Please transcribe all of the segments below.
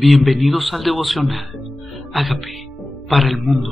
Bienvenidos al devocional. Hágame para el mundo.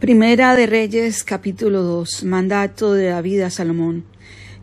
Primera de Reyes capítulo 2. Mandato de David a Salomón.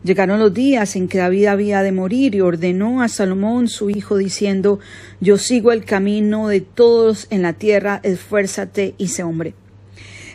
Llegaron los días en que David había de morir y ordenó a Salomón su hijo diciendo Yo sigo el camino de todos en la tierra, esfuérzate y sé hombre.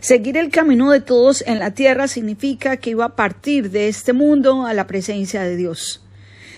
Seguir el camino de todos en la tierra significa que iba a partir de este mundo a la presencia de Dios.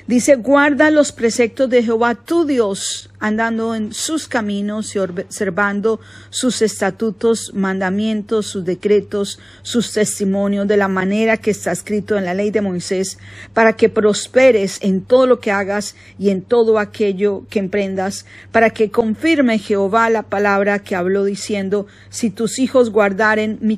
Dice, guarda los preceptos de Jehová tu Dios, andando en sus caminos y observando sus estatutos, mandamientos, sus decretos, sus testimonios, de la manera que está escrito en la ley de Moisés, para que prosperes en todo lo que hagas y en todo aquello que emprendas, para que confirme Jehová la palabra que habló diciendo, si tus hijos guardaren mi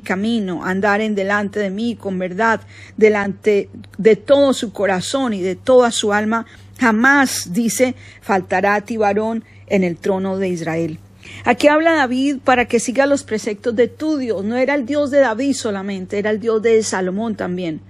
camino, andaren delante de mí con verdad, delante de todo su corazón y de toda su alma, jamás, dice, faltará a ti varón en el trono de Israel. Aquí habla David para que siga los preceptos de tu Dios. No era el Dios de David solamente, era el Dios de Salomón también.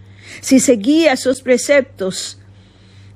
Si seguía esos preceptos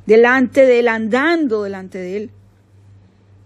delante de él, andando delante de él,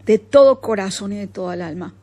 de todo corazón y de toda el alma,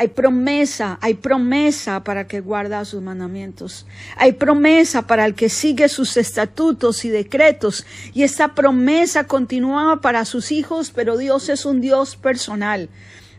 hay promesa, hay promesa para que guarda sus mandamientos. Hay promesa para el que sigue sus estatutos y decretos. Y esta promesa continuaba para sus hijos, pero Dios es un Dios personal.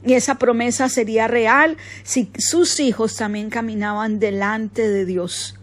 Y esa promesa sería real si sus hijos también caminaban delante de Dios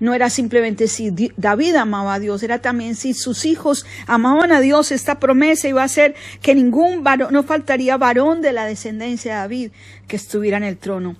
no era simplemente si David amaba a Dios, era también si sus hijos amaban a Dios. Esta promesa iba a ser que ningún varón, no faltaría varón de la descendencia de David que estuviera en el trono.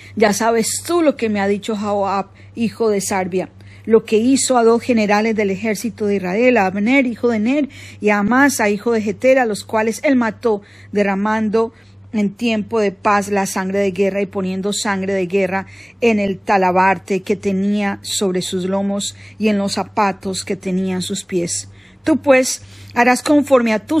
Ya sabes tú lo que me ha dicho Joab, hijo de Sarbia, lo que hizo a dos generales del ejército de Israel, a Abner, hijo de Ner, y a Amasa, hijo de Getera, los cuales él mató, derramando en tiempo de paz la sangre de guerra y poniendo sangre de guerra en el talabarte que tenía sobre sus lomos y en los zapatos que tenían sus pies. Tú pues harás conforme a tu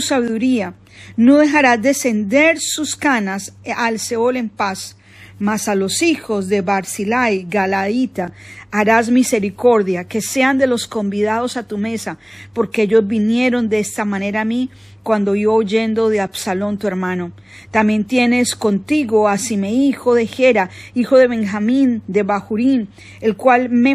sabiduría, no dejarás descender sus canas al Seol en paz, mas a los hijos de Barzilai, Galaíta, harás misericordia, que sean de los convidados a tu mesa, porque ellos vinieron de esta manera a mí cuando yo oyendo de Absalón tu hermano. También tienes contigo a Simei, hijo de Gera, hijo de Benjamín, de Bajurín, el cual me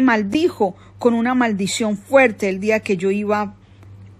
maldijo con una maldición fuerte el día que yo iba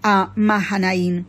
a Mahanaín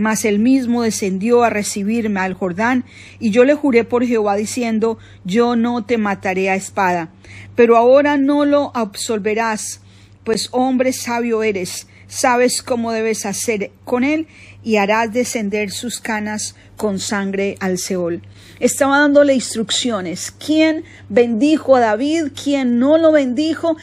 mas él mismo descendió a recibirme al Jordán, y yo le juré por Jehová diciendo, yo no te mataré a espada. Pero ahora no lo absolverás, pues hombre sabio eres, sabes cómo debes hacer con él, y harás descender sus canas con sangre al Seol. Estaba dándole instrucciones. ¿Quién bendijo a David? ¿Quién no lo bendijo?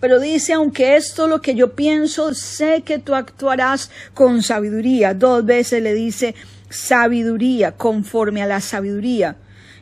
Pero dice, aunque esto es lo que yo pienso, sé que tú actuarás con sabiduría. Dos veces le dice sabiduría, conforme a la sabiduría.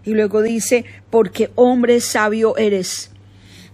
Y luego dice, porque hombre sabio eres.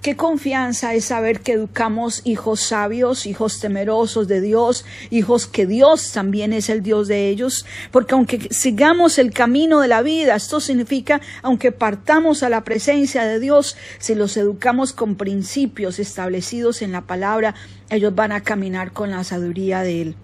Qué confianza es saber que educamos hijos sabios, hijos temerosos de Dios, hijos que Dios también es el Dios de ellos, porque aunque sigamos el camino de la vida, esto significa, aunque partamos a la presencia de Dios, si los educamos con principios establecidos en la palabra, ellos van a caminar con la sabiduría de Él.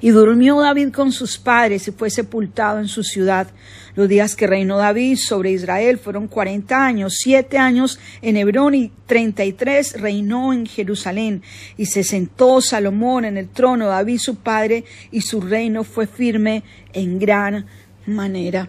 Y durmió David con sus padres y fue sepultado en su ciudad. Los días que reinó David sobre Israel fueron cuarenta años, siete años en Hebrón y treinta y tres reinó en Jerusalén. Y se sentó Salomón en el trono, David su padre, y su reino fue firme en gran manera.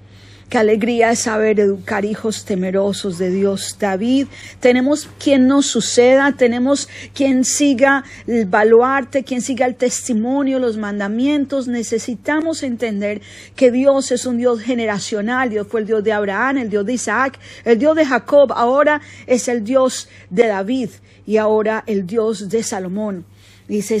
Qué alegría es saber educar hijos temerosos de Dios. David, tenemos quien nos suceda, tenemos quien siga el baluarte, quien siga el testimonio, los mandamientos. Necesitamos entender que Dios es un Dios generacional. Dios fue el Dios de Abraham, el Dios de Isaac, el Dios de Jacob. Ahora es el Dios de David y ahora el Dios de Salomón. Dice,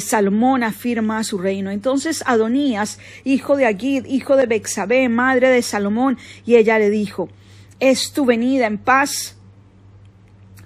Salmón afirma su reino. Entonces Adonías, hijo de Agid, hijo de Bexabé, madre de Salomón, y ella le dijo, ¿es tu venida en paz?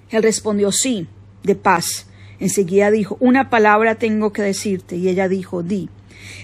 Él respondió, sí, de paz. Enseguida dijo, una palabra tengo que decirte. Y ella dijo, di.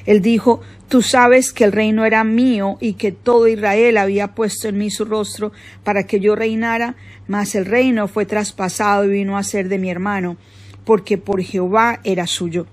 Él dijo, tú sabes que el reino era mío y que todo Israel había puesto en mí su rostro para que yo reinara, mas el reino fue traspasado y vino a ser de mi hermano porque por Jehová era suyo.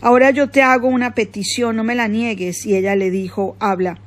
Ahora yo te hago una petición, no me la niegues. Y ella le dijo, habla.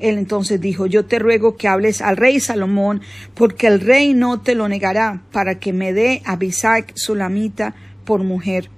Él entonces dijo, yo te ruego que hables al rey Salomón, porque el rey no te lo negará, para que me dé a Bisac Sulamita por mujer.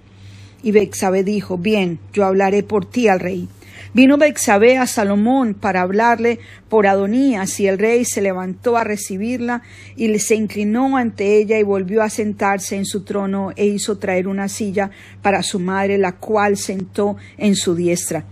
Y Bexabe dijo, bien, yo hablaré por ti al rey. Vino Bexabe a Salomón para hablarle por Adonías, y el rey se levantó a recibirla, y se inclinó ante ella y volvió a sentarse en su trono, e hizo traer una silla para su madre, la cual sentó en su diestra.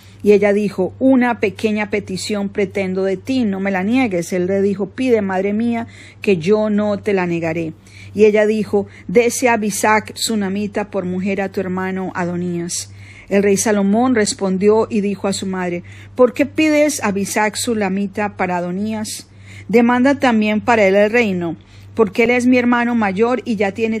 Y ella dijo, una pequeña petición pretendo de ti, no me la niegues. Él le dijo, pide, madre mía, que yo no te la negaré. Y ella dijo, dese a Bisac, Sunamita, por mujer a tu hermano Adonías. El rey Salomón respondió y dijo a su madre, ¿por qué pides a Bisac Sulamita para Adonías? Demanda también para él el reino, porque él es mi hermano mayor y ya tiene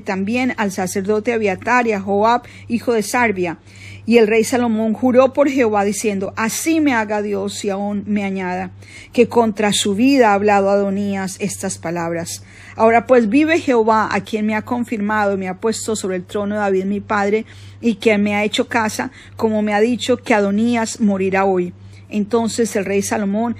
también al sacerdote Abiatar a Joab, hijo de Sarbia. Y el rey Salomón juró por Jehová diciendo, así me haga Dios y aún me añada, que contra su vida ha hablado Adonías estas palabras. Ahora pues vive Jehová, a quien me ha confirmado y me ha puesto sobre el trono de David mi padre, y quien me ha hecho casa, como me ha dicho que Adonías morirá hoy. Entonces el rey Salomón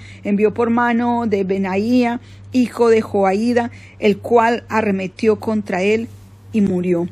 envió por mano de Benaía, hijo de Joaída, el cual arremetió contra él y murió.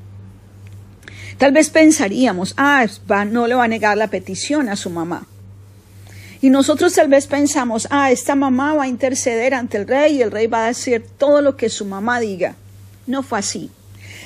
Tal vez pensaríamos, ah, no le va a negar la petición a su mamá. Y nosotros tal vez pensamos, ah, esta mamá va a interceder ante el rey y el rey va a decir todo lo que su mamá diga. No fue así.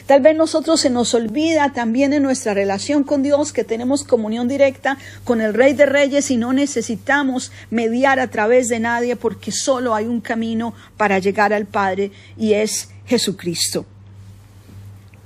Tal vez nosotros se nos olvida también en nuestra relación con Dios que tenemos comunión directa con el Rey de Reyes y no necesitamos mediar a través de nadie porque solo hay un camino para llegar al Padre y es Jesucristo.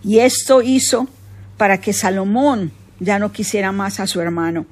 Y esto hizo para que Salomón ya no quisiera más a su hermano.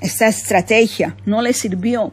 Esta estrategia no le sirvió.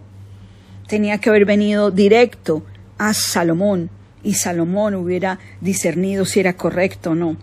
Tenía que haber venido directo a Salomón y Salomón hubiera discernido si era correcto o no.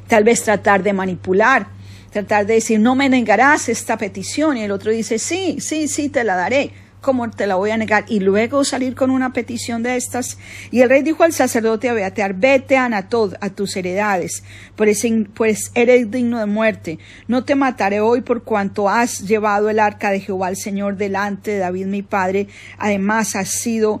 Tal vez tratar de manipular, tratar de decir, no me negarás esta petición y el otro dice, sí, sí, sí, te la daré. ¿Cómo te la voy a negar? Y luego salir con una petición de estas. Y el rey dijo al sacerdote Abeatear, vete a Anatod, a tus heredades, pues, pues eres digno de muerte. No te mataré hoy por cuanto has llevado el arca de Jehová el Señor delante de David mi padre. Además has sido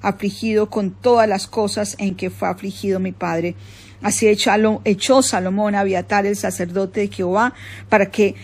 afligido con todas las cosas en que fue afligido mi padre. Así echó Salomón a Abiatar el sacerdote de Jehová para que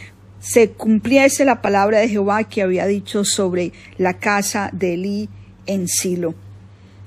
se cumpliese la palabra de Jehová que había dicho sobre la casa de Elí en Silo.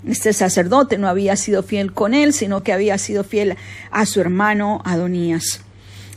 Este sacerdote no había sido fiel con él, sino que había sido fiel a su hermano Adonías.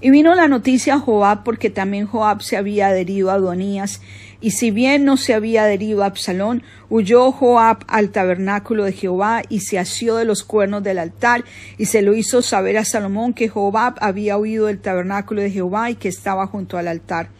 Y vino la noticia a Joab porque también Joab se había adherido a Adonías y si bien no se había adherido a Absalón, huyó Joab al tabernáculo de Jehová y se asió de los cuernos del altar y se lo hizo saber a Salomón que Joab había huido del tabernáculo de Jehová y que estaba junto al altar.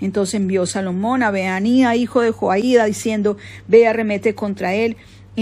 Entonces envió Salomón a Beanía, hijo de Joaída, diciendo, ve arremete contra él.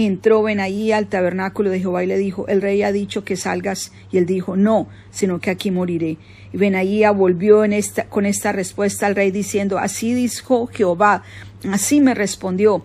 Entró Benaí al tabernáculo de Jehová y le dijo, el rey ha dicho que salgas. Y él dijo, no, sino que aquí moriré. Y Benaía volvió con esta respuesta al rey diciendo, así dijo Jehová, así me respondió.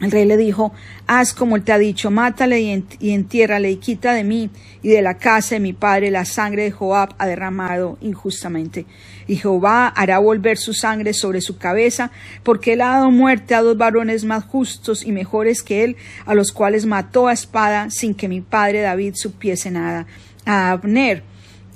El rey le dijo, haz como él te ha dicho, mátale y, entiérrale y quita de mí y de la casa de mi padre la sangre de Joab ha derramado injustamente. Y Jehová hará volver su sangre sobre su cabeza, porque él ha dado muerte a dos varones más justos y mejores que él, a los cuales mató a espada sin que mi padre David supiese nada. A Abner,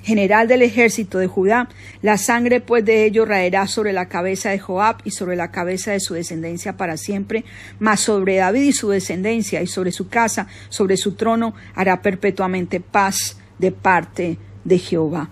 general del ejército de Judá, la sangre pues de ellos raerá sobre la cabeza de Joab y sobre la cabeza de su descendencia para siempre, mas sobre David y su descendencia y sobre su casa, sobre su trono, hará perpetuamente paz de parte de Jehová.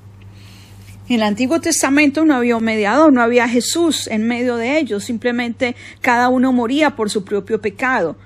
En el Antiguo Testamento no había un mediador, no había Jesús en medio de ellos, simplemente cada uno moría por su propio pecado,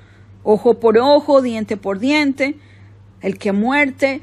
ojo por ojo, diente por diente, el que muerte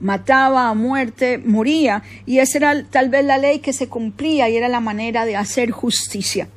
mataba a muerte, moría, y esa era tal vez la ley que se cumplía y era la manera de hacer justicia.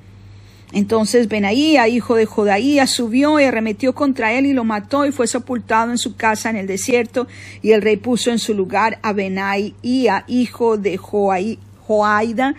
Entonces Benaía, hijo de Jodaía, subió y arremetió contra él y lo mató y fue sepultado en su casa en el desierto, y el rey puso en su lugar a Benaía, hijo de Joaida,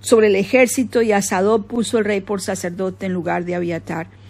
sobre el ejército, y a puso el rey por sacerdote en lugar de Abiatar.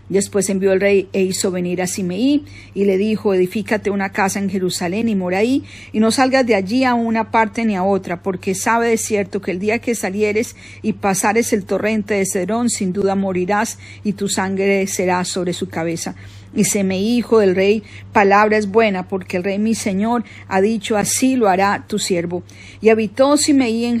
Después envió el rey e hizo venir a Simeí y le dijo, edifícate una casa en Jerusalén y mora ahí, y no salgas de allí a una parte ni a otra, porque sabe de cierto que el día que salieres y pasares el torrente de Cedrón, sin duda morirás y tu sangre será sobre su cabeza. Y Semeí, hijo del rey, palabra es buena, porque el rey mi señor ha dicho así lo hará tu siervo. Y habitó Simeí en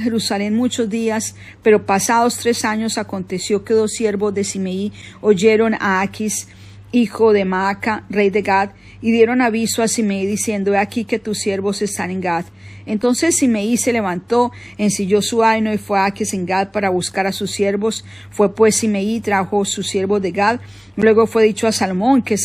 Jerusalén muchos días, pero pasados tres años aconteció que dos siervos de Simeí oyeron a Aquis, hijo de Maaca, rey de Gad, y dieron aviso a Simeí diciendo, he aquí que tus siervos están en Gad. Entonces Simeí se levantó, ensilló su aino y fue a Aquis en Gad para buscar a sus siervos. Fue pues Simeí, trajo sus siervos de Gad. Luego fue dicho a Salomón que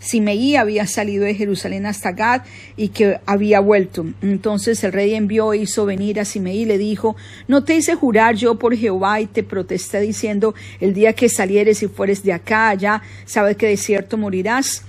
Simeí había salido de Jerusalén hasta Gad y que había vuelto. Entonces el rey envió e hizo venir a Simeí y le dijo, no te hice jurar yo por Jehová y te protesté diciendo, el día que salieres y fueres de acá allá, sabes que de cierto morirás.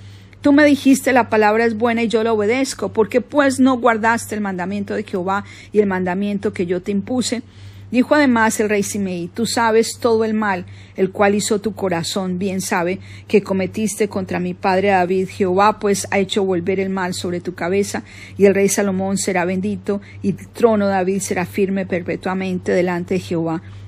Tú me dijiste la palabra es buena y yo la obedezco, porque pues no guardaste el mandamiento de Jehová y el mandamiento que yo te impuse. Dijo además el rey Simeí, tú sabes todo el mal, el cual hizo tu corazón, bien sabe, que cometiste contra mi padre David. Jehová pues ha hecho volver el mal sobre tu cabeza, y el rey Salomón será bendito, y el trono de David será firme perpetuamente delante de Jehová.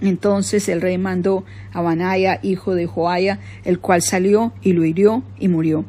Entonces el rey mandó a Banaya, hijo de Joaya, el cual salió y lo hirió y murió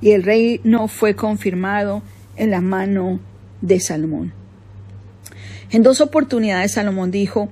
y el rey no fue confirmado en la mano de Salomón. En dos oportunidades Salomón dijo,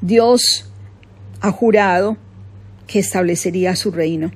Dios ha jurado que establecería su reino,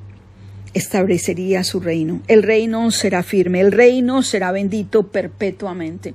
establecería su reino. El reino será firme, el reino será bendito perpetuamente.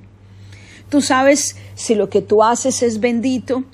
Tú sabes si lo que tú haces es bendito,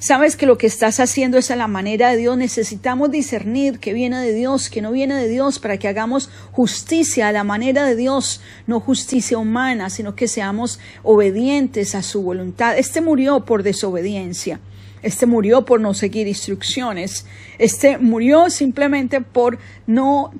sabes que lo que estás haciendo es a la manera de Dios, necesitamos discernir que viene de Dios, que no viene de Dios, para que hagamos justicia a la manera de Dios, no justicia humana, sino que seamos obedientes a su voluntad. Este murió por desobediencia. Este murió por no seguir instrucciones. Este murió simplemente por no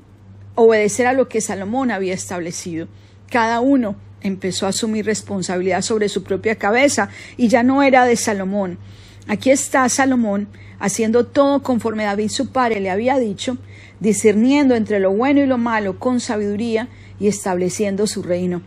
obedecer a lo que Salomón había establecido. Cada uno empezó a asumir responsabilidad sobre su propia cabeza y ya no era de Salomón, Aquí está Salomón haciendo todo conforme David su padre le había dicho, discerniendo entre lo bueno y lo malo con sabiduría y estableciendo su reino.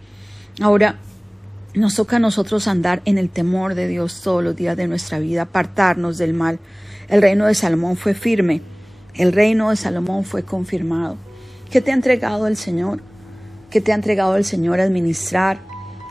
Ahora, nos toca a nosotros andar en el temor de Dios todos los días de nuestra vida, apartarnos del mal. El reino de Salomón fue firme, el reino de Salomón fue confirmado. ¿Qué te ha entregado el Señor? ¿Qué te ha entregado el Señor a administrar,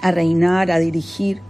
a reinar, a dirigir?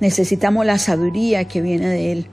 Necesitamos la sabiduría que viene de Él.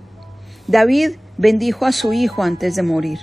David bendijo a su hijo antes de morir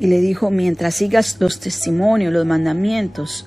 y le dijo, mientras sigas los testimonios, los mandamientos,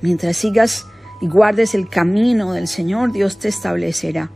mientras sigas y guardes el camino del Señor, Dios te establecerá.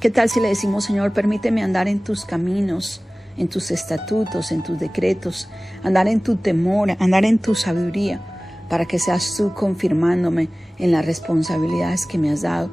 ¿Qué tal si le decimos, Señor, permíteme andar en tus caminos, en tus estatutos, en tus decretos, andar en tu temor, andar en tu sabiduría, para que seas tú confirmándome en las responsabilidades que me has dado?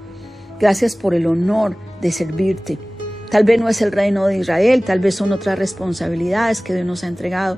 Gracias por el honor de servirte. Tal vez no es el reino de Israel, tal vez son otras responsabilidades que Dios nos ha entregado.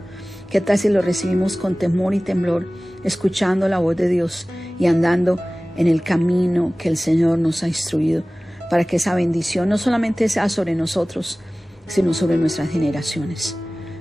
¿Qué tal si lo recibimos con temor y temblor, escuchando la voz de Dios y andando en el camino que el Señor nos ha instruido, para que esa bendición no solamente sea sobre nosotros, sino sobre nuestras generaciones?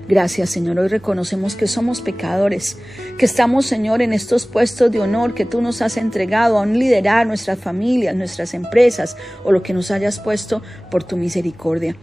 Gracias, Señor. Hoy reconocemos que somos pecadores, que estamos, Señor, en estos puestos de honor que tú nos has entregado a liderar nuestras familias, nuestras empresas o lo que nos hayas puesto por tu misericordia.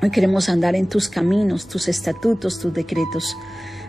Hoy queremos andar en tus caminos, tus estatutos, tus decretos.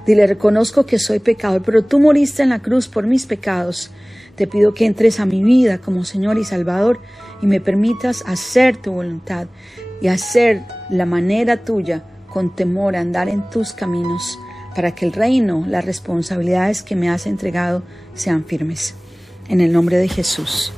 Dile, reconozco que soy pecador, pero tú moriste en la cruz por mis pecados. Te pido que entres a mi vida como Señor y Salvador y me permitas hacer tu voluntad y hacer la manera tuya con temor a andar en tus caminos, para que el reino, las responsabilidades que me has entregado sean firmes. En el nombre de Jesús.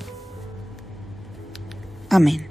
Amén.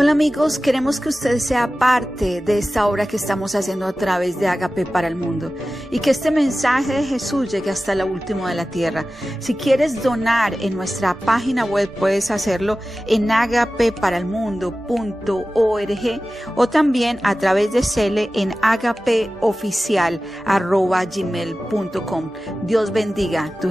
Hola amigos, queremos que usted sea parte de esta obra que estamos haciendo a través de Agape para el mundo y que este mensaje de Jesús llegue hasta la última de la tierra. Si quieres donar en nuestra página web puedes hacerlo en agapeparalmundo.org o también a través de Cele en agapeoficial.gmail.com. Dios bendiga tu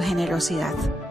generosidad.